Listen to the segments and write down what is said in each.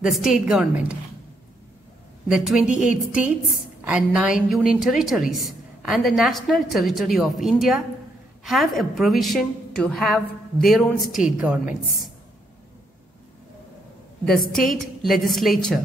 The state government. The 28 states and 9 union territories and the national territory of India have a provision to have their own state governments. The state legislature.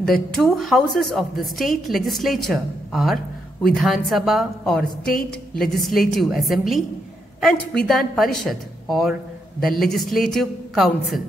The two houses of the state legislature are Vidhan Sabha or State Legislative Assembly and Vidhan Parishad or the Legislative Council.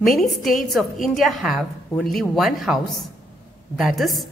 Many states of India have only one house that is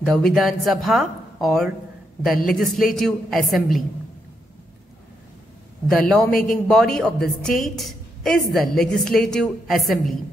the Vidhan Sabha or the Legislative Assembly. The lawmaking body of the state is the Legislative Assembly.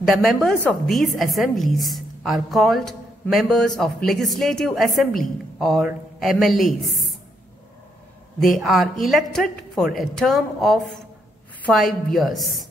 The members of these assemblies are called members of Legislative Assembly or MLAs. They are elected for a term of five years.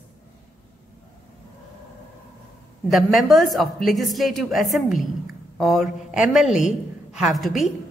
The members of Legislative Assembly or MLA have to be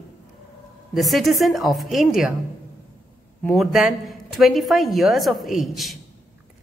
the citizen of India more than 25 years of age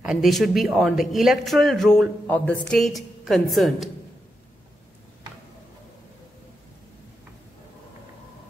and they should be on the electoral roll of the state concerned.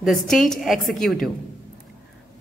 The state executive.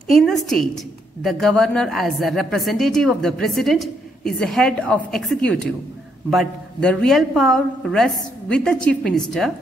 In the state, the governor as a representative of the president is the head of executive, but the real power rests with the chief minister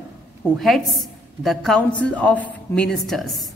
who heads the council of ministers.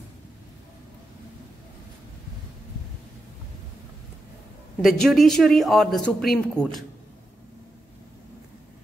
The judiciary or the Supreme Court.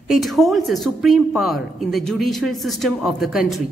It holds the supreme power in the judicial system of the country.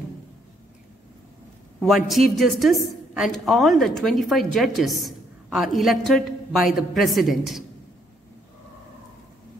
One Chief Justice and all the 25 judges are elected by the President.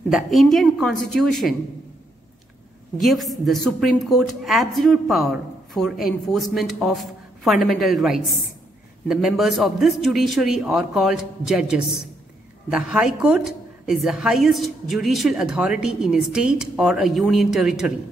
The Indian Constitution gives the Supreme Court absolute power for enforcement of fundamental rights. The members of this judiciary are called judges. The High Court is the highest judicial authority in a state or a union territory.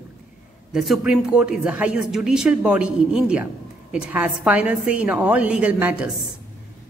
The Supreme Court is the highest judicial body in India. It has final say in all legal matters.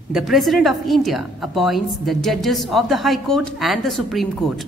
The President of India appoints the judges of the High Court and the Supreme Court.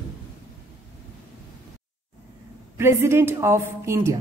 President of India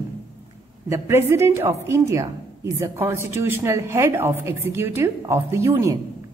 The President of India is the constitutional head of executive of the Union.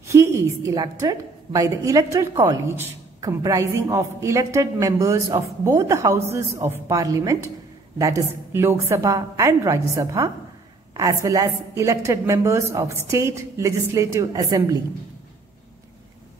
He is elected by the Electoral College comprising of elected members of both the houses of parliament that is Lok Sabha and Rajya Sabha as well as elected members of State Legislative Assembly.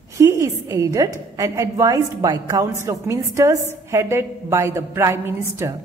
He is aided and advised by Council of Ministers headed by the Prime Minister.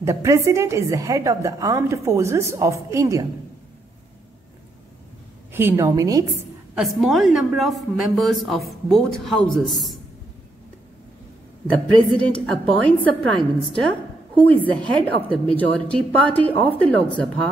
The President is the head of the Armed Forces of India. He nominates a small number of members of both houses. The President appoints the Prime Minister who is the head of the majority party of the Lok Sabha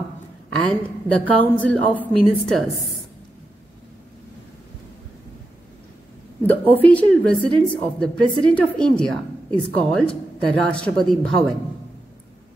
and the Council of Ministers. The official residence of the President of India is called the Rashtrapati Bhavan.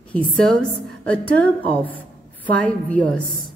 He serves a term of five years.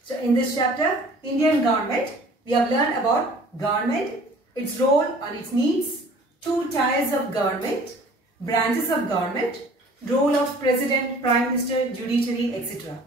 So in this chapter, Indian government, we have learned about government, its role and its needs, two tiers of government, branches of government, role of president, prime minister, judiciary, etc.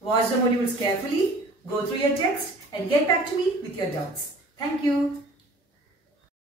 Watch the modules carefully, go through your text and get back to me with your doubts. Thank you.